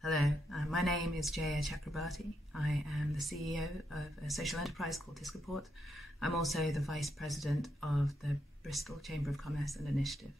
Hello, uh, my name is Jaya Chakrabarti. I am the CEO of a social enterprise called TISCreport. I'm also the Vice President of the Bristol Chamber of Commerce and Initiative.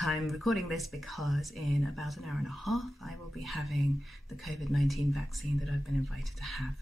I'm recording this because in about an hour and a half I will be having the COVID 19 vaccine that I've been invited to have.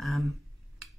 Um,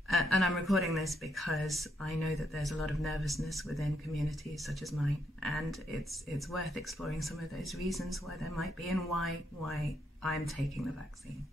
and I'm recording this because I know that there's a lot of nervousness within communities such as mine, and it's it's worth exploring some of those reasons why there might be and why why I'm taking the vaccine.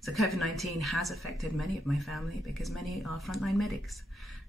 So COVID-19 has affected many of my family because many are frontline medics,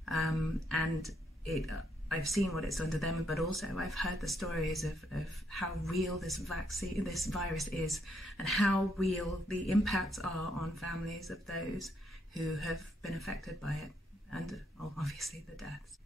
um, and it. I've seen what it's done to them, but also I've heard the stories of, of how real this vaccine, this virus is, and how real the impacts are on families of those who have been affected by it, and obviously the deaths.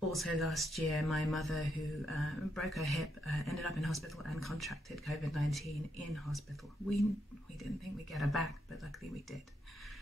Also, last year, my mother, who uh, broke her hip, uh, ended up in hospital and contracted COVID 19 in hospital. We, we didn't think we'd get her back, but luckily we did.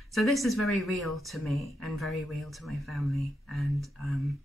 So, this is very real to me and very real to my family. And um,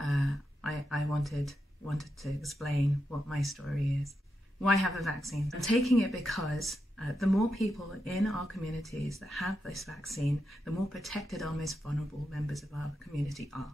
uh, I, I wanted, wanted to explain what my story is. Why have a vaccine? I'm taking it because uh, the more people in our communities that have this vaccine, the more protected our most vulnerable members of our community are.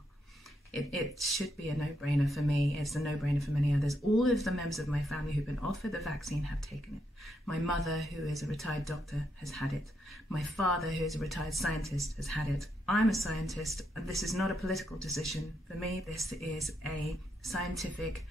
It, it should be a no brainer for me. It's a no brainer for many others. All of the members of my family who've been offered the vaccine have taken it. My mother, who is a retired doctor, has had it. My father, who is a retired scientist, has had it. I'm a scientist, and this is not a political decision. For me, this is a scientific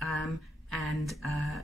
um, and uh,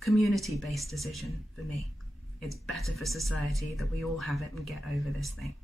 community based decision for me. It's better for society that we all have it and get over this thing.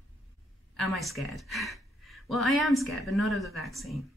Am I scared? well, I am scared, but not of the vaccine.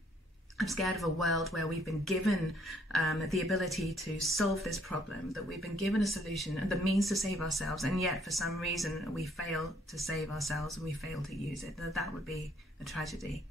I'm scared of a world where we've been given um, the ability to solve this problem, that we've been given a solution and the means to save ourselves, and yet for some reason we fail to save ourselves and we fail to use it. That would be a tragedy.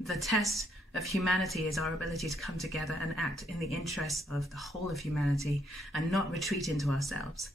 The test of humanity is our ability to come together and act in the interests of the whole of humanity and not retreat into ourselves.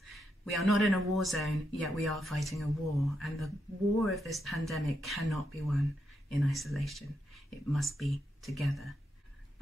We are not in a war zone, yet we are fighting a war, and the war of this pandemic cannot be won in isolation. It must be together.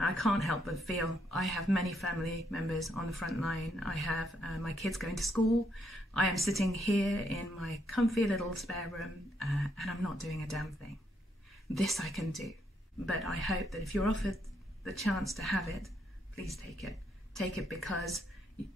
I can't help but feel I have many family members on the front line. I have uh, my kids going to school. I am sitting here in my comfy little spare room, uh, and I'm not doing a damn thing. This I can do. But I hope that if you're offered the chance to have it, please take it. Take it because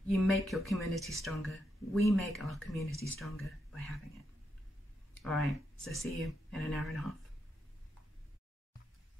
you make your community stronger. We make our community stronger by having it. All right, so see you in an hour and a half.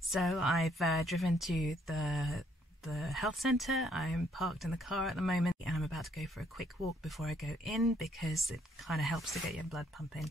So I've uh, driven to the the health centre. I'm parked in the car at the moment and I'm about to go for a quick walk before I go in because it kind of helps to get your blood pumping.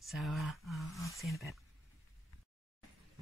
So uh, I'll, I'll see you in a bit.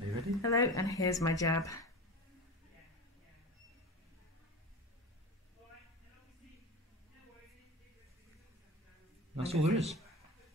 Are you ready? Hello, and here's my jab. That's all there is.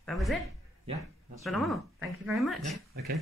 That was it. Yeah, that's Phenomenal. Thank you very much. Yeah, okay.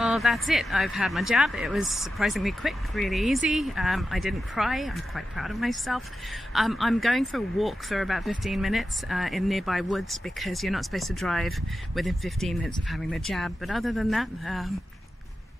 Well, that's it. I've had my jab. It was surprisingly quick, really easy. Um, I didn't cry. I'm quite proud of myself. Um, I'm going for a walk for about 15 minutes uh, in nearby woods because you're not supposed to drive within 15 minutes of having the jab. But other than that, um,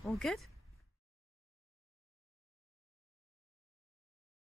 all good.